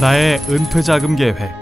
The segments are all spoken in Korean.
나의 은퇴 자금 계획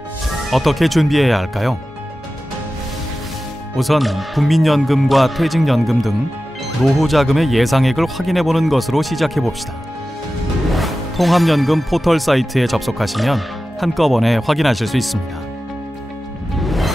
어떻게 준비해야 할까요? 우선 국민연금과 퇴직연금 등 노후 자금의 예상액을 확인해 보는 것으로 시작해 봅시다. 통합연금 포털 사이트에 접속하시면 한꺼번에 확인하실 수 있습니다.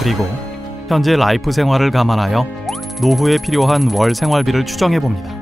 그리고 현재 life 생활을 감안하여 노후에 필요한 월 생활비를 추정해 봅니다.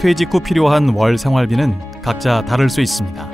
퇴직 후 필요한 월 생활비는 각자 다를 수 있습니다.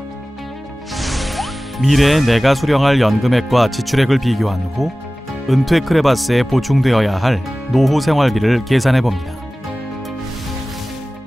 미래에 내가 수령할 연금액과 지출액을 비교한 후 은퇴 크레바스에 보충되어야 할 노후 생활비를 계산해 봅니다.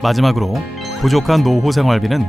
마지막으로 부족한 노후 생활비는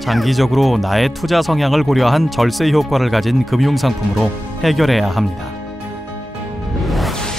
장기적으로 나의 투자 성향을 고려한 절세 효과를 가진 금융 상품으로 해결해야 합니다.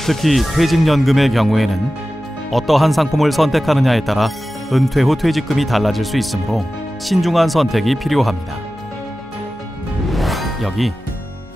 특히 퇴직연금의 경우에는 어떠한 상품을 선택하느냐에 따라 은퇴 후 퇴직금이 달라질 수 있으므로 신중한 선택이 필요합니다. 여기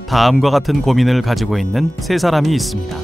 다음과 같은 고민을 가지고 있는 세 사람이 있습니다.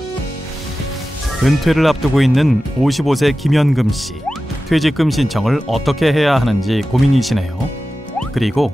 은퇴를 앞두고 있는 55세 김현금 씨. 퇴직금 신청을 어떻게 해야 하는지 고민이시네요. 그리고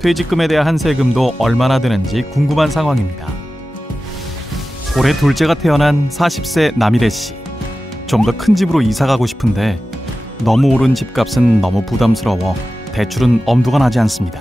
퇴직금에 대한 세금도 얼마나 드는지 궁금한 상황입니다. 올해 둘째가 태어난 40세 남일혜 씨. 좀 더 큰 집으로 이사 가고 싶은데 너무 오른 집값은 너무 부담스러워 대출은 엄두가 나지 않습니다.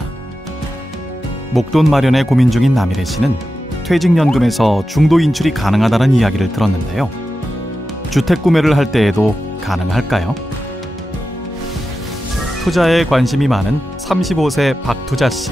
목돈 마련에 고민 중인 남일혜 씨는 퇴직연금에서 중도 인출이 가능하다는 이야기를 들었는데요. 주택 구매를 할 때에도 가능할까요? 투자에 관심이 많은 35세 박투자 씨.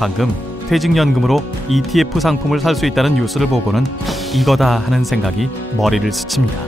방금 퇴직연금으로 ETF 상품을 살 수 있다는 뉴스를 보고는 이거다 하는 생각이 머리를 스칩니다.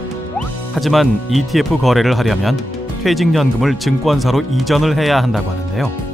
하지만 ETF 거래를 하려면 퇴직연금을 증권사로 이전을 해야 한다고 하는데요.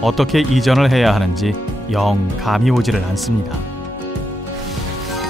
어떻게 이전을 해야 하는지 영 감이 오지를 않습니다.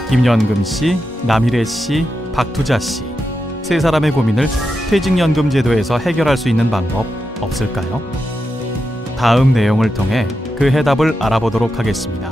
김연금 씨, 남일혜 씨, 박투자 씨. 세 사람의 고민을 퇴직연금 제도에서 해결할 수 있는 방법 없을까요? 다음 내용을 통해 그 해답을 알아보도록 하겠습니다.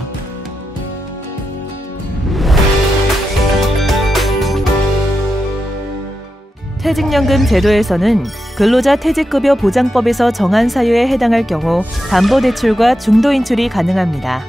퇴직연금 제도에서는 근로자 퇴직급여 보장법에서 정한 사유에 해당할 경우 담보대출과 중도인출이 가능합니다.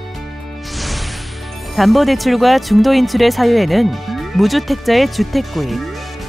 담보대출과 중도인출의 사유에는 무주택자의 주택 구입,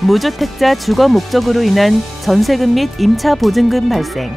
무주택자 주거 목적으로 인한 전세금 및 임차 보증금 발생,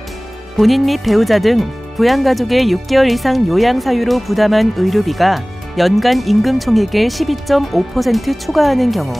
본인 및 배우자 등 부양가족의 6개월 이상 요양 사유로 부담한 의료비가 연간 임금 총액의 12.5% 초과하는 경우,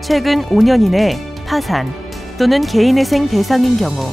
최근 5년 이내 파산 또는 개인회생 대상인 경우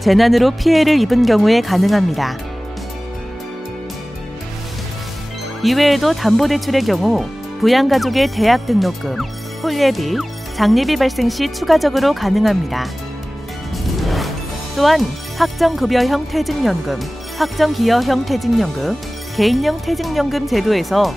재난으로 피해를 입은 경우에 가능합니다. 이외에도 담보대출의 경우 부양가족의 대학 등록금, 홀예비, 장례비 발생 시 추가적으로 가능합니다. 또한 확정급여형 퇴직연금, 확정기여형 퇴직연금, 개인형 퇴직연금 제도에서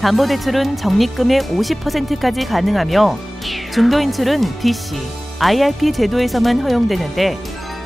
담보대출은 적립금의 50%까지 가능하며 중도 인출은 DC, IRP 제도에서만 허용되는데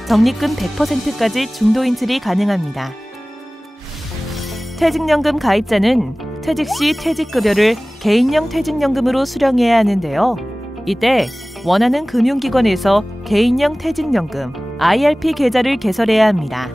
적립금 100%까지 중도 인출이 가능합니다. 퇴직연금 가입자는 퇴직 시 퇴직급여를 개인형 퇴직연금으로 수령해야 하는데요. 이때 원하는 금융기관에서 개인형 퇴직연금 IRP 계좌를 개설해야 합니다.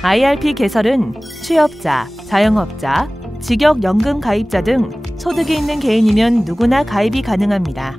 IRP 개설은 취업자, 자영업자, 직역연금 가입자 등 소득이 있는 개인이면 누구나 가입이 가능합니다.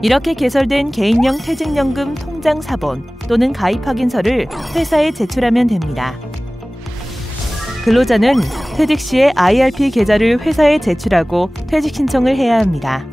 이렇게 개설된 개인형 퇴직연금 통장 사본 또는 가입 확인서를 회사에 제출하면 됩니다. 근로자는 퇴직 시에 IRP 계좌를 회사에 제출하고 퇴직 신청을 해야 합니다.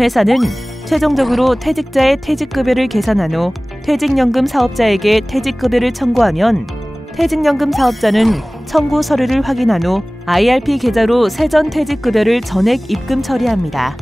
회사는 최종적으로 퇴직자의 퇴직급여를 계산한 후 퇴직연금 사업자에게 퇴직급여를 청구하면 퇴직연금 사업자는 청구 서류를 확인한 후 IRP 계좌로 세전 퇴직급여를 전액 입금 처리합니다.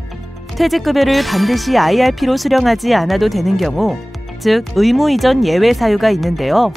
퇴직급여를 반드시 IRP로 수령하지 않아도 되는 경우, 즉 의무 이전 예외 사유가 있는데요.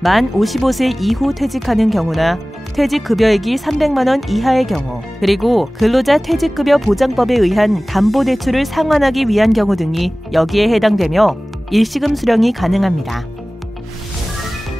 만 55세 이후 퇴직하는 경우나 퇴직급여액이 300만 원 이하의 경우, 그리고 근로자 퇴직급여 보장법에 의한 담보대출을 상환하기 위한 경우 등이 여기에 해당되며 일시금 수령이 가능합니다.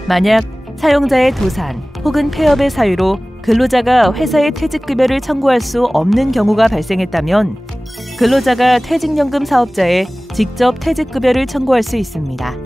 만약 사용자의 도산 혹은 폐업의 사유로 근로자가 회사에 퇴직급여를 청구할 수 없는 경우가 발생했다면 근로자가 퇴직연금 사업자에 직접 퇴직급여를 청구할 수 있습니다.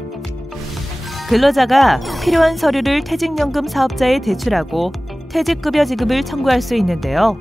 근로자가 필요한 서류를 퇴직연금 사업자에 제출하고 퇴직급여 지급을 청구할 수 있는데요.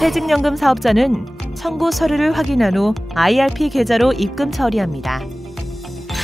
퇴직연금 사업자는 청구 서류를 확인한 후 IRP 계좌로 입금 처리합니다.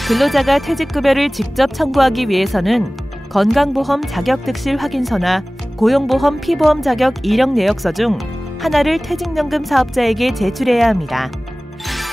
근로자가 퇴직급여를 직접 청구하기 위해서는 건강보험 자격 득실 확인서나 고용보험 피보험 자격 이력 내역서 중 하나를 퇴직연금 사업자에게 제출해야 합니다.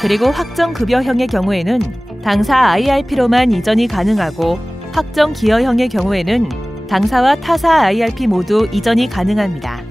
그리고 확정급여형의 경우에는 당사 IRP로만 이전이 가능하고 확정기여형의 경우에는 당사와 타사 IRP 모두 이전이 가능합니다.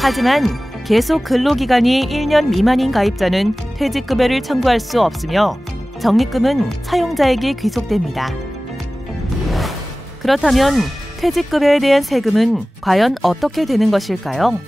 하지만 계속 근로기간이 1년 미만인 가입자는 퇴직급여를 청구할 수 없으며 적립금은 사용자에게 귀속됩니다. 그렇다면 퇴직급여에 대한 세금은 과연 어떻게 되는 것일까요?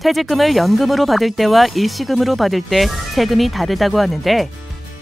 퇴직금을 연금으로 받을 때와 일시금으로 받을 때 세금이 다르다고 하는데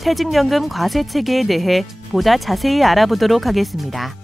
퇴직연금 과세 체계에 대해 보다 자세히 알아보도록 하겠습니다.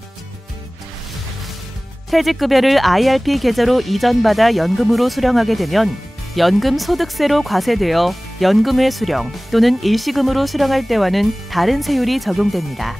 퇴직급여를 IRP 계좌로 이전받아 연금으로 수령하게 되면 연금 소득세로 과세되어 연금의 수령 또는 일시금으로 수령할 때와는 다른 세율이 적용됩니다.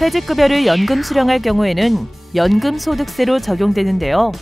퇴직급여를 연금 수령할 경우에는 연금 소득세로 적용되는데요.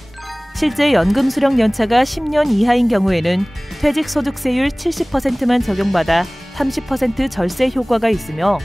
실제 연금 수령 연차가 10년 이하인 경우에는 퇴직 소득세율 70%만 적용받아 30% 절세 효과가 있으며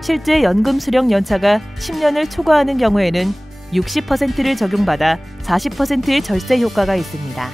실제 연금 수령 연차가 10년을 초과하는 경우에는 60%를 적용받아 40%의 절세 효과가 있습니다.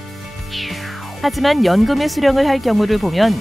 하지만 연금의 수령을 할 경우를 보면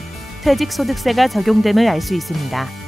퇴직 소득세가 적용됨을 알 수 있습니다.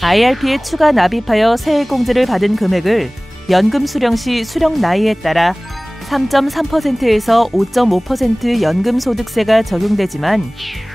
IRP에 추가 납입하여 세액공제를 받은 금액을 연금 수령 시 수령 나이에 따라 3.3%에서 5.5% 연금 소득세가 적용되지만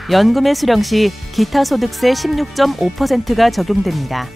연금의 수령 시 기타 소득세 16.5%가 적용됩니다.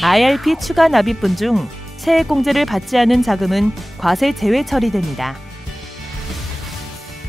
IRP 추가 납입분 중 세액공제를 받지 않은 자금은 과세 제외 처리됩니다.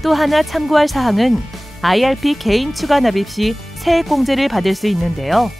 또 하나 참고할 사항은 IRP 개인 추가 납입 시 세액공제를 받을 수 있는데요.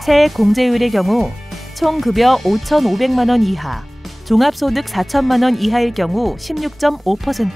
세액 공제율의 경우 총 급여 5,500만 원 이하, 종합소득 4천만 원 이하일 경우 16.5%,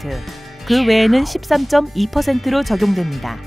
그 외에는 13.2%로 적용됩니다.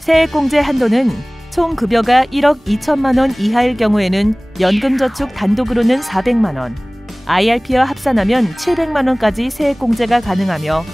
세액공제 한도는 총 급여가 1억 2천만 원 이하일 경우에는 연금저축 단독으로는 400만 원, IRP와 합산하면 700만 원까지 세액공제가 가능하며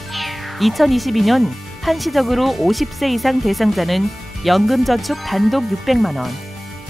2022년 한시적으로 50세 이상 대상자는 연금저축 단독 600만 원,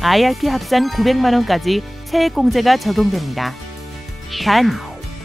IRP 합산 900만 원까지 세액 공제가 적용됩니다. 단,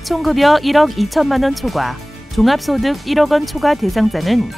총급여 1억 2천만 원 초과, 종합소득 1억 원 초과 대상자는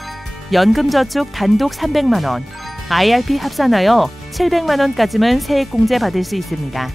연금저축 단독 300만 원, IRP 합산하여 700만 원까지만 세액 공제 받을 수 있습니다.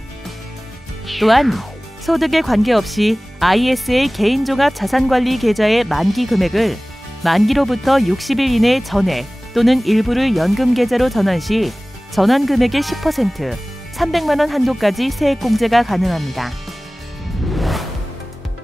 또한 소득에 관계없이 ISA 개인종합 자산관리 계좌의 만기 금액을 만기로부터 60일 이내 전액 또는 일부를 연금 계좌로 전환 시 전환 금액의 10%, 300만 원 한도까지 세액 공제가 가능합니다.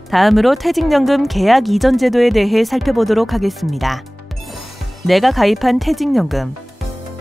다음으로 퇴직연금 계약 이전 제도에 대해 살펴보도록 하겠습니다. 내가 가입한 퇴직연금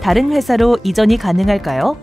다른 회사로 이전이 가능할까요?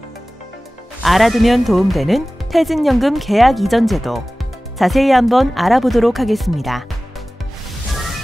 알아두면 도움되는 퇴직연금 계약 이전 제도 자세히 한번 알아보도록 하겠습니다.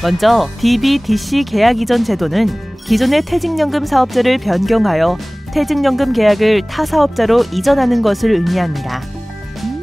먼저 DB/DC 계약 이전 제도는 기존의 퇴직연금 사업자를 변경하여 퇴직연금 계약을 타 사업자로 이전하는 것을 의미합니다.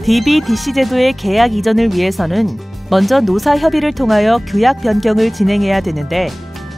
DB/DC 제도의 계약 이전을 위해서는 먼저 노사 협의를 통하여 규약 변경을 진행해야 되는데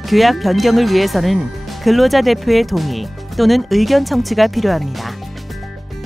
규약 변경을 위해서는 근로자 대표의 동의 또는 의견 청취가 필요합니다.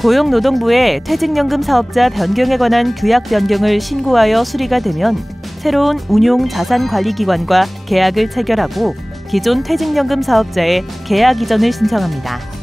고용노동부에 퇴직연금 사업자 변경에 관한 규약 변경을 신고하여 수리가 되면 새로운 운용 자산 관리 기관과 계약을 체결하고 기존 퇴직연금 사업자의 계약 이전을 신청합니다.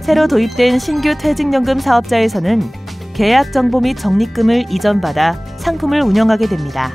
새로 도입된 신규 퇴직연금 사업자에서는 계약 정보 및 적립금을 이전받아 상품을 운영하게 됩니다.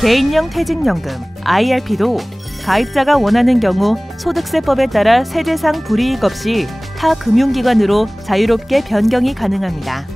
개인형 퇴직연금 IRP도 가입자가 원하는 경우 소득세법에 따라 세대상 불이익 없이 타 금융기관으로 자유롭게 변경이 가능합니다.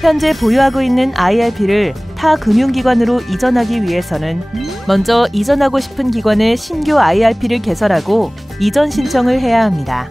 현재 보유하고 있는 IRP를 타 금융기관으로 이전하기 위해서는 먼저 이전하고 싶은 기관에 신규 IRP를 개설하고 이전 신청을 해야 합니다.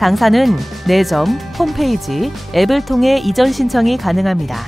당사는 내점, 홈페이지, 앱을 통해 이전 신청이 가능합니다.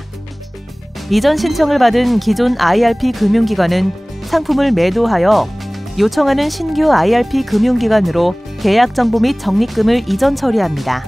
이전 신청을 받은 기존 IRP 금융기관은 상품을 매도하여 요청하는 신규 IRP 금융기관으로 계약 정보 및 적립금을 이전 처리합니다.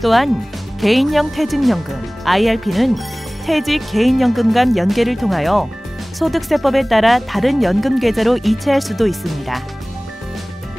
또한 개인형 퇴직연금 IRP는 퇴직 개인연금 간 연계를 통하여 소득세법에 따라 다른 연금 계좌로 이체할 수도 있습니다.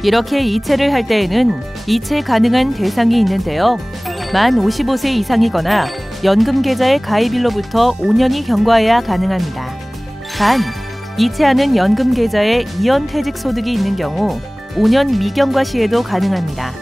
이렇게 이체를 할 때에는 이체 가능한 대상이 있는데요. 만 55세 이상이거나 연금 계좌의 가입일로부터 5년이 경과해야 가능합니다. 단, 이체하는 연금 계좌에 이연 퇴직 소득이 있는 경우 5년 미경과 시에도 가능합니다.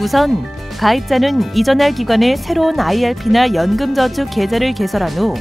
우선 가입자는 이전할 기관에 새로운 IRP나 연금저축 계좌를 개설한 후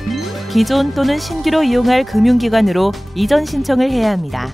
기존 또는 신규로 이용할 금융기관으로 이전 신청을 해야 합니다.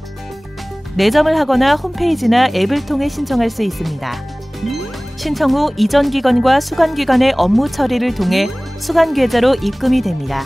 내점을 하거나 홈페이지나 앱을 통해 신청할 수 있습니다. 신청 후 이전 기관과 수간 기관의 업무 처리를 통해 수간 계좌로 입금이 됩니다.